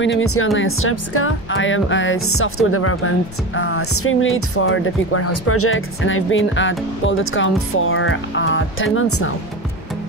My name is Joanna Jastrzębska. I am a software development uh, stream lead for the Peak Warehouse project, and I've been at Bol.com for uh, 10 months now.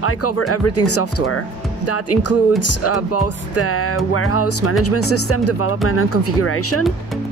I cover everything software. That includes uh, both the warehouse management system development and configuration.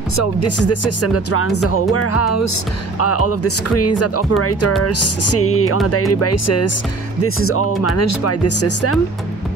So this is the system that runs the whole warehouse, uh, all of the screens that operators see on a daily basis. This is all managed by this system.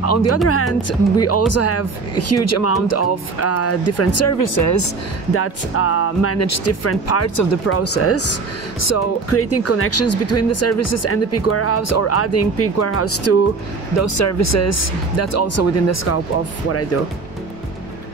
On the other hand, we also have a huge amount of uh, different services that uh, manage different parts of the process. So creating connections between the services and the Peak Warehouse or adding Peak Warehouse to those services, that's also within the scope of what I do.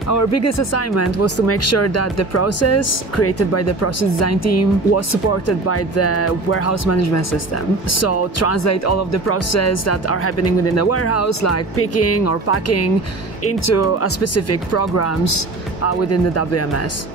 Our biggest assignment was to make sure that the process created by the process design team was supported by the warehouse management system. So translate all of the processes that are happening within the warehouse, like picking or packing, into a specific programs uh, within the WMS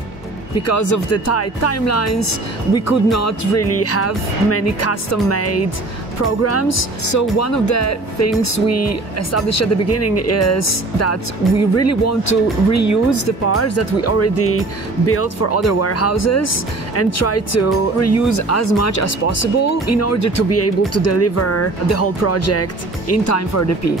because of the tight timelines, we could not really have many custom made programs. So one of the things we established at the beginning is that we really want to reuse the parts that we already built for other warehouses and try to reuse as much as possible in order to be able to deliver the whole project in time for the peak.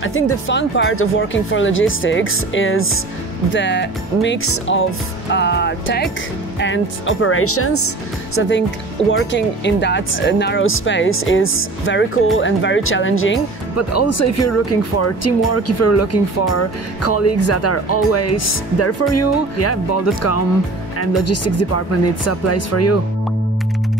I think the fun part of working for logistics is the mix of uh, tech and operations. So I think working in that narrow space is very cool and very challenging. But also if you're looking for teamwork, if you're looking for colleagues that are always there for you, yeah, Bol.com and logistics department, it's a place for you.